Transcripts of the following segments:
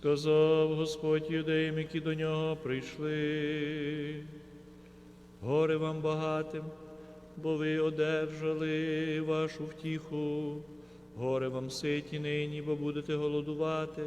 Сказав Господь юдеям, які до нього прийшли. Горе вам багатим, бо ви одержали вашу втіху. Горе вам ситі нині, бо будете голодувати.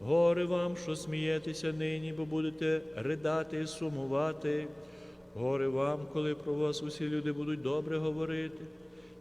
Горе вам, що смієтеся нині, бо будете ридати і сумувати. Горе вам, коли про вас усі люди будуть добре говорити.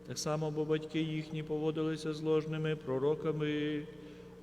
Так само, бо батьки їхні поводилися з ложними пророками.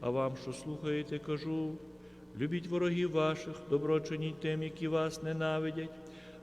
А вам, що слухаєте, кажу, любіть ворогів ваших, добро чиніть тим, які вас ненавидять,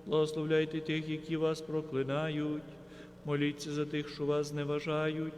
благословляйте тих, які вас проклинають, моліться за тих, що вас зневажають.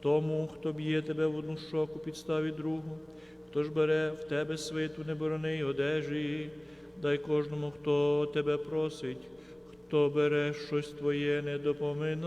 Тому, хто б'є тебе в одну щоку, підставі другу, хто ж бере в тебе свиту, не борони одежі, дай кожному, хто тебе просить, хто бере щось твоє, не допоминайся.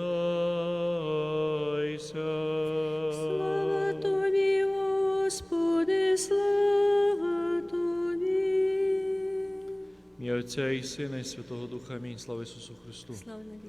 Отця і Сина, і Святого Духа. Амінь. Слава Ісусу Христу. Слава навіки.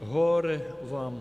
Горе вам,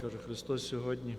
каже Христос сьогодні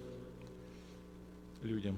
людям.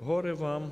Горе вам,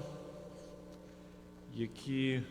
які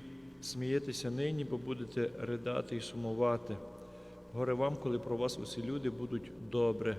смієтеся нині, бо будете ридати і сумувати. Горе вам, коли про вас усі люди будуть добре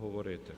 говорити.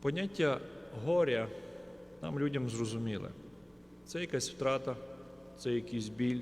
Поняття горя нам людям зрозуміле. Це якась втрата, це якийсь біль,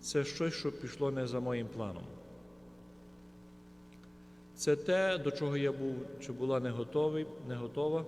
це щось, що пішло не за моїм планом. Це те, до чого я був чи була не готовий, не готова,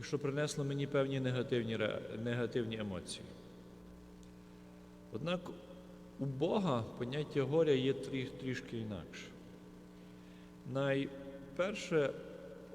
і що принесло мені певні негативні, негативні емоції. Однак у Бога поняття горя є трі- трішки інакше. Найперше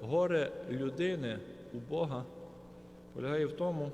горе людини у Бога полягає в тому,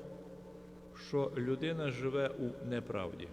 що людина живе у неправді.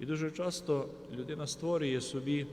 І дуже часто людина створює собі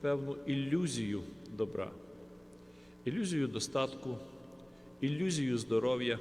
певну ілюзію добра, ілюзію достатку, ілюзію здоров'я,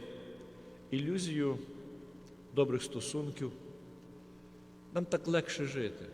ілюзію добрих стосунків. Нам так легше жити.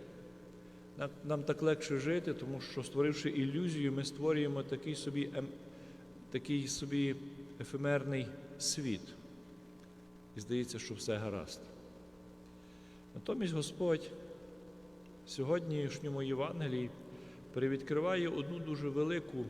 Нам, нам так легше жити, тому що, створивши ілюзію, ми створюємо такий собі, ем, такий собі ефемерний світ. І здається, що все гаразд. Натомість Господь в сьогоднішньому Євангелії перевідкриває одну дуже велику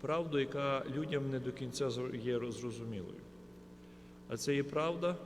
правду, яка людям не до кінця є зрозумілою. А це є правда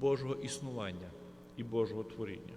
Божого існування і Божого творіння.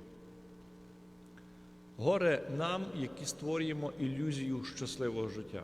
Горе нам, які створюємо ілюзію щасливого життя.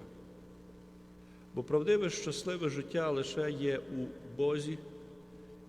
Бо правдиве щасливе життя лише є у Бозі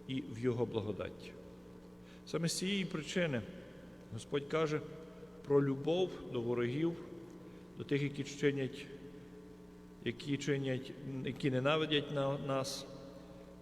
і в Його благодаті. Саме з цієї причини Господь каже про любов до ворогів, до тих, які чинять, які чинять, які ненавидять на нас,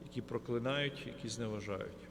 які проклинають, які зневажають.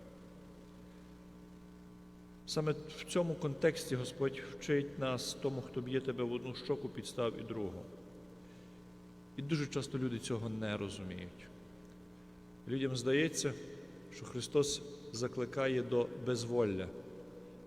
Саме в цьому контексті Господь вчить нас тому, хто б'є тебе в одну щоку, підстав і другу. І дуже часто люди цього не розуміють. Людям здається, що Христос закликає до безволля,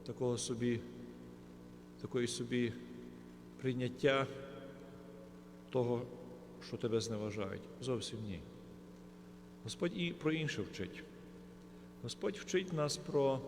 такого собі, такої собі прийняття того, що тебе зневажають. Зовсім ні. Господь і про інше вчить. Господь вчить нас про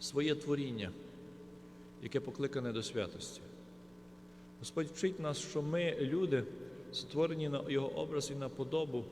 своє творіння, яке покликане до святості. Господь вчить нас, що ми, люди, створені на Його образ і на подобу,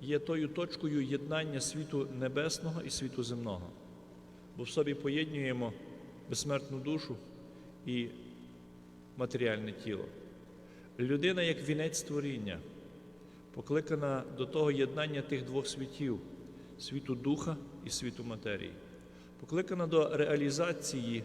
є тою точкою єднання світу небесного і світу земного, бо в собі поєднуємо безсмертну душу і матеріальне тіло. Людина як вінець творіння, покликана до того єднання тих двох світів світу духа і світу матерії, покликана до реалізації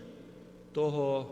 того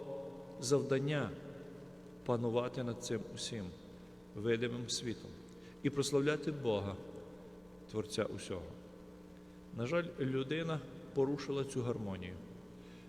завдання панувати над цим усім видимим світом і прославляти Бога, Творця усього. На жаль, людина порушила цю гармонію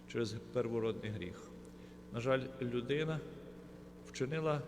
через первородний гріх. На жаль, людина вчинила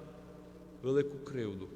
велику кривду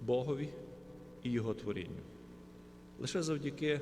Богові і Його творінню. Лише завдяки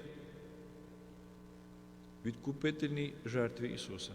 відкупительній жертві Ісуса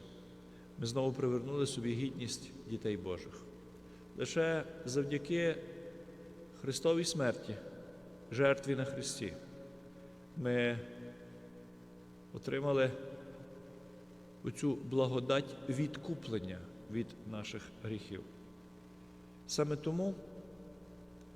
ми знову привернули собі гідність дітей Божих. Лише завдяки Христовій смерті, жертві на Христі, ми отримали оцю благодать відкуплення від наших гріхів. Саме тому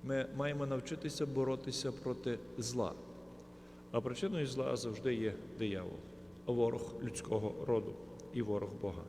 ми маємо навчитися боротися проти зла. А причиною зла завжди є диявол, ворог людського роду і ворог Бога.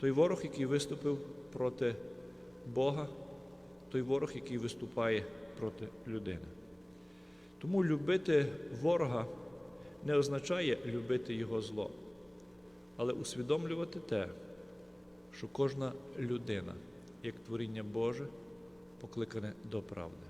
Той ворог, який виступив проти Бога, той ворог, який виступає проти людини. Тому любити ворога не означає любити його зло, але усвідомлювати те, що кожна людина, як творіння Боже, покликане до правди.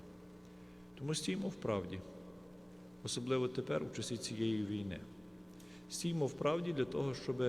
Тому стіймо в правді, особливо тепер у часі цієї війни. Стіймо в правді для того, щоб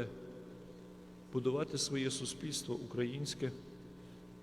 будувати своє суспільство українське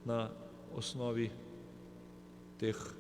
на основі тих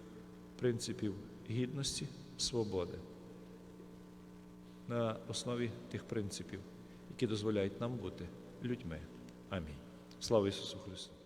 принципів гідності, свободи, на основі тих принципів, які дозволяють нам бути людьми. Амінь. Слава Ісусу Христу!